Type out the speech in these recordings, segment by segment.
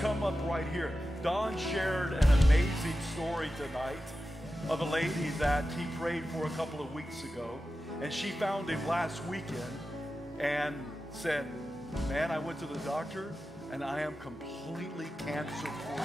come up right here. Don shared an amazing story tonight of a lady that he prayed for a couple of weeks ago. And she found him last weekend and said, Man, I went to the doctor and I am completely cancer free.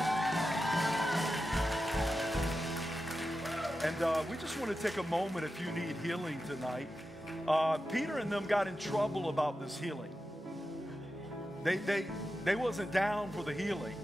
And uh, we just want to take a moment if you need healing tonight. Uh, Peter and them got in trouble about this healing. They, they, they wasn't down for the healing.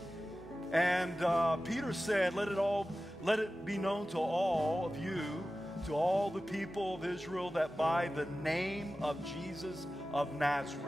And uh, Peter said, let it all, let it be known to all of you, to all the people of Israel, that by the name of Jesus of Nazareth,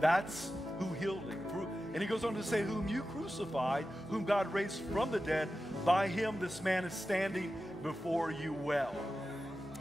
that's who healed him. And he goes on to say, whom you crucified, whom God raised from the dead, by him this man is standing before you well.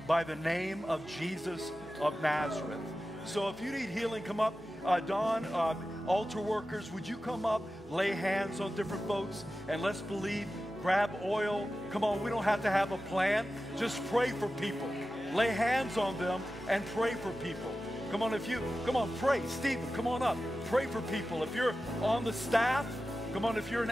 By the name of Jesus of Nazareth. So if you need healing, come up. Uh, Don, uh, altar workers, would you come up, lay hands on different folks, and let's believe, grab oil. Come on, we don't have to have a plan. Just pray for people. Lay hands on them and pray for people. Come on, if you, come on, pray. Stephen, come on up. Pray for people. If you're on the staff, come on, if you're an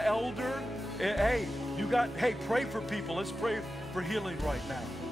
elder, eh, hey, you got, hey, pray for people. Let's pray for healing right now.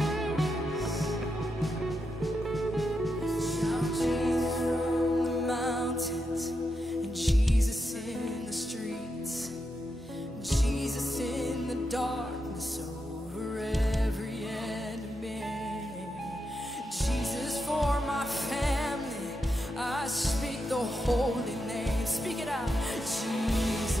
holy name. Speak it out, Jesus.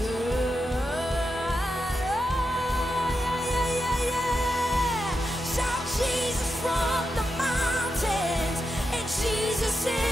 Shout Jesus from the mountains and Jesus is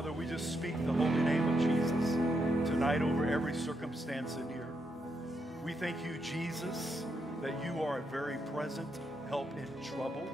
Father, we just speak the holy name of Jesus tonight over every circumstance in here. We thank you, Jesus, that you are a very present help in trouble.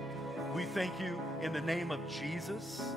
We thank you in the name of Jesus.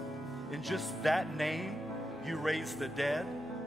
In just that name, you raise the dead,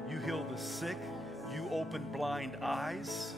you heal the sick, you open blind eyes.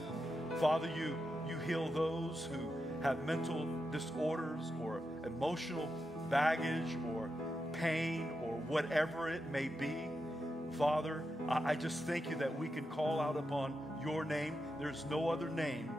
Father, you, you heal those who have mental disorders or emotional baggage or pain whatever it may be. Father, I, just thank you that we can call out upon your name. There's no other name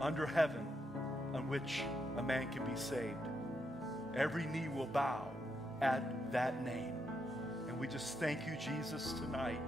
under heaven on which a man can be saved. Every knee will bow at that name. And we just thank you, Jesus, tonight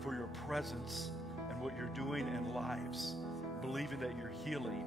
for your presence and what you're doing in lives, believing that you're healing,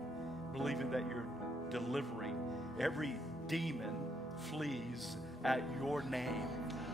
believing that you're delivering. Every demon flees at your name,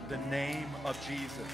the name of Jesus.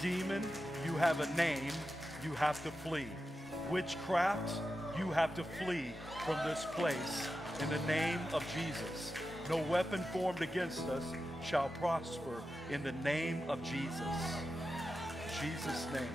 Demon, you have a name, you have to flee. Witchcraft, you have to flee from this place in the name of Jesus. No weapon formed against us shall prosper in the name of Jesus. Jesus' name.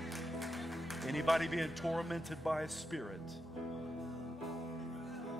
Anybody being tormented by a spirit,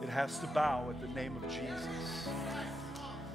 it has to bow at the name of Jesus.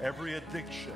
Every addiction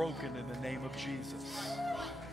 broken in the name of Jesus.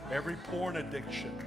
Every porn addiction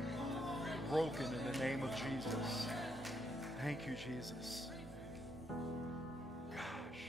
broken in the name of Jesus. Thank you, Jesus. Gosh,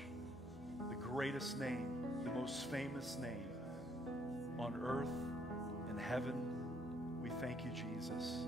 the greatest name, the most famous name on earth and heaven. We thank you, Jesus.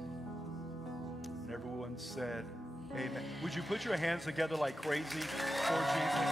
And everyone said, Amen. Would you put your hands together like crazy for Jesus?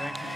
Thank you.